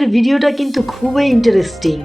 আজকের ভিডিওটা কিন্তু খুবই ইন্টারেস্টিং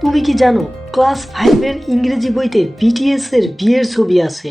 তুমি কি জানো ক্লাস ফাইভের ইংরেজি বইতে বিটিএস এর বিয়ের ছবি আছে।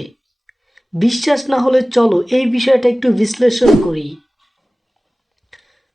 বিশ্বাস না হলে চলো এই বিষয়টা একটু বিশ্লেষণ করি।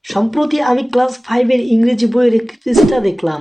সম্প্রতি আমি ক্লাস ফাইভের ইংরেজি বইয়ের একটি পৃষ্ঠা দেখলাম।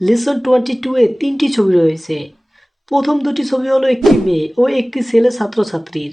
লেসন টোয়েন্টি টু এ তিনটি ছবি রয়েছে। প্রথম দুটি ছবি হলো একটি মেয়ে ও একটি ছেলে ছাত্রছাত্রীর।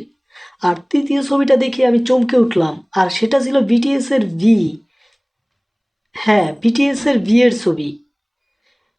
আর তৃতীয় ছবিটা দেখে আমি চমকে উঠলাম, আর সেটা ছিল বিটিএস এর ভি হ্যাঁ বিটিএস এর বিয়ের ছবি।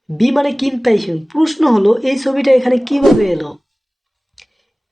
বি মানে কিম তাইহুন প্রশ্ন হলো, এই ছবিটা এখানে কীভাবে এলো?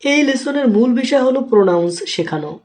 এই লেসনের মূল বিষয় হলো প্রোনাউন্স শেখানো।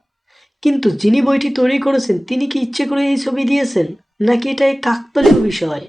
কিন্তু যিনি বইটি তৈরি করেছেন, তিনি কি ইচ্ছে করে এই ছবি দিয়েছেন? নাকি এটা এক কাকতালীয় বিষয়?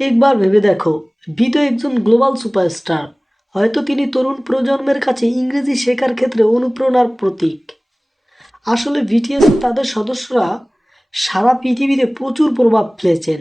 একবার ভেবে দেখো বি তো একজন গ্লোবাল সুপারস্টার। হয়তো তিনি তরুণ প্রজন্মের কাছে ইংরেজি শেখার ক্ষেত্রে অনুপ্রেরণার প্রতীক। আসলে বিটিএস তাদের সদস্যরা সারা পৃথিবীতে প্রচুর প্রভাব ফেলেছেন।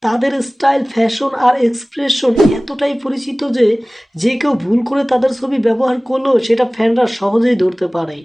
তাদের স্টাইল, ফ্যাশন আর এক্সপ্রেশন এতটাই পরিচিত যে যে কেউ ভুল করে তাদের ছবি ব্যবহার করলেও সেটা ফ্যানরা সহজেই ধরতে পারে।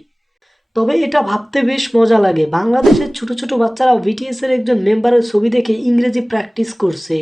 তবে এটা ভাবতে বেশ মজা লাগে। বাংলাদেশের ছোট ছোট বাচ্চারা বিটিএস এর একজন মেম্বারের ছবি দেখে ইংরেজি প্র্যাকটিস করছে।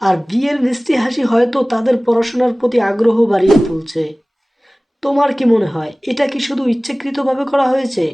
আর বিয়ের মিষ্টি হাসি হয়তো তাদের পড়াশোনার প্রতি আগ্রহ বাড়িয়ে তুলছে। তোমার কি মনে হয়? এটা কি শুধু ইচ্ছাকৃতভাবে করা হয়েছে?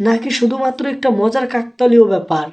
নাকি শুধুমাত্র একটা মজার কাকতালীয় ব্যাপার?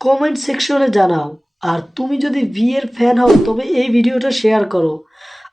কমেন্ট সেকশনে জানাও। আর তুমি যদি বিয়ের ফ্যান হও, তবে এই ভিডিওটা শেয়ার করো।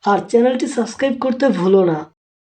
আর চ্যানেলটি সাবস্ক্রাইব করতে ভুলো না।